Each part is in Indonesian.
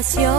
espacio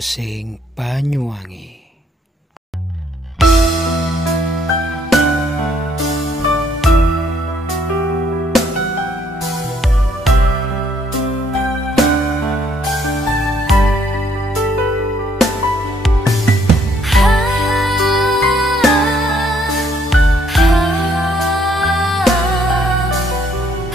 See.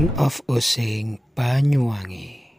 Land of Osing Banyuwangi.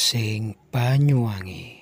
Osing Banyuwangi.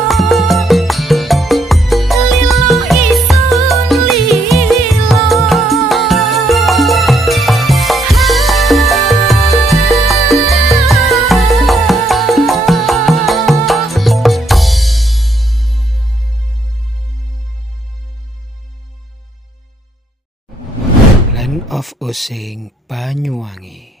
Of Osing Banyuwangi.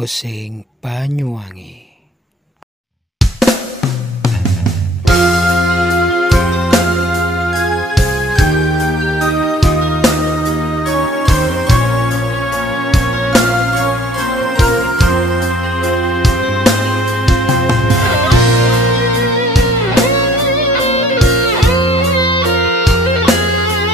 Osing Banyuwangi.